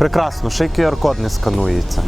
Прекрасно, ще й QR-код не сканується.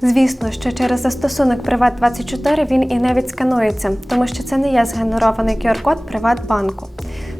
Звісно, що через застосунок Приват24 він і не відсканується, тому що це не є згенерований QR-код Приватбанку.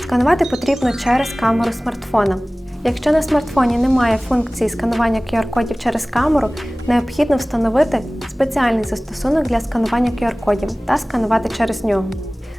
Сканувати потрібно через камеру смартфона. Якщо на смартфоні немає функції сканування QR-кодів через камеру, необхідно встановити спеціальний застосунок для сканування QR-кодів та сканувати через нього.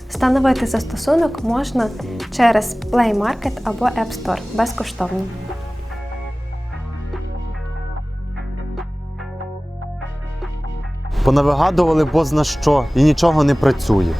Встановити застосунок можна через Play Market або App Store безкоштовно. Понавигадували бозна що і нічого не працює.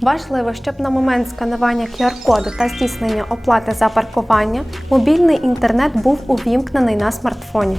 Важливо, щоб на момент сканування QR-коду та здійснення оплати за паркування мобільний інтернет був увімкнений на смартфоні.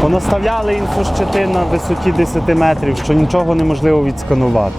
Понаставляли інфощити на висоті 10 метрів, що нічого неможливо відсканувати.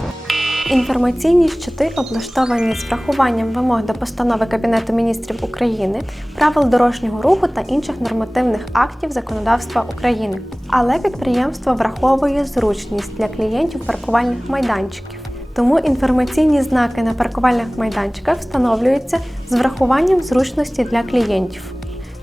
Інформаційні щити облаштовані з врахуванням вимог до постанови Кабінету міністрів України, правил дорожнього руху та інших нормативних актів законодавства України. Але підприємство враховує зручність для клієнтів паркувальних майданчиків. Тому інформаційні знаки на паркувальних майданчиках встановлюються з врахуванням зручності для клієнтів.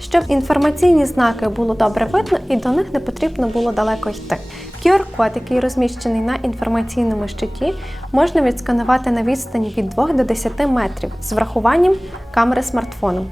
Щоб інформаційні знаки було добре видно і до них не потрібно було далеко йти. QR-код, який розміщений на інформаційному щиті, можна відсканувати на відстані від 2 до 10 метрів з врахуванням камери смартфону.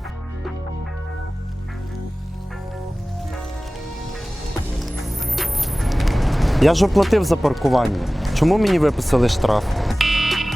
Я ж оплатив за паркування. Чому мені виписали штраф?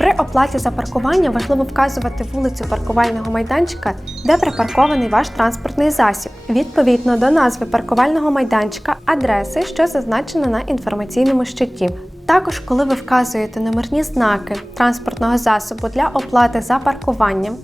При оплаті за паркування важливо вказувати вулицю паркувального майданчика, де припаркований ваш транспортний засіб, відповідно до назви паркувального майданчика, адреси, що зазначено на інформаційному щиті. Також, коли ви вказуєте номерні знаки транспортного засобу для оплати за паркуванням,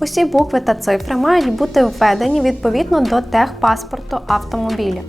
усі букви та цифри мають бути введені відповідно до техпаспорту автомобіля.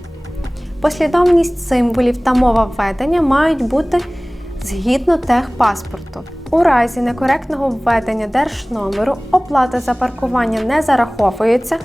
Послідовність символів та мова введення мають бути згідно техпаспорту. У разі некоректного введення держномеру оплата за паркування не зараховується,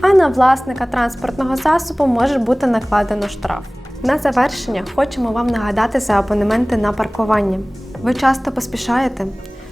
а на власника транспортного засобу може бути накладено штраф. На завершення хочемо вам нагадати за абонементи на паркування. Ви часто поспішаєте?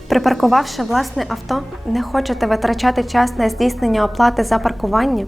Припаркувавши власне авто, не хочете витрачати час на здійснення оплати за паркування?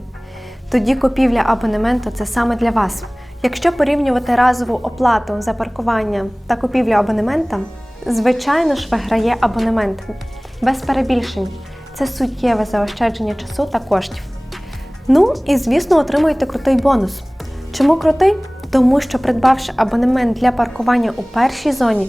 Тоді купівля абонементу це саме для вас. Якщо порівнювати разову оплату за паркування та купівлю абонемента, звичайно ж виграє абонемент. Без перебільшень. Це суттєве заощадження часу та коштів. Ну і звісно, отримуєте крутий бонус. Чому крутий? Тому що придбавши абонемент для паркування у першій зоні,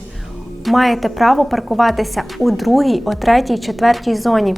маєте право паркуватися у другій, у третій, четвертій зоні.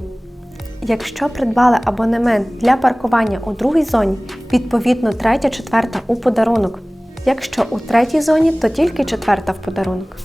Якщо придбали абонемент для паркування у другій зоні, відповідно третя, четверта у подарунок. Якщо у третій зоні, то тільки четверта в подарунок.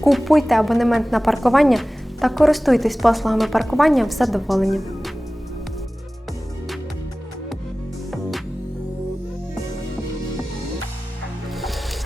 Купуйте абонемент на паркування та користуйтесь послугами паркування в задоволення.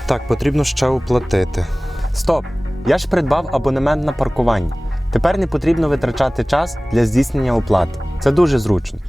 Так, потрібно ще оплатити. Стоп! Я ж придбав абонемент на паркування. Тепер не потрібно витрачати час для здійснення оплати. Це дуже зручно.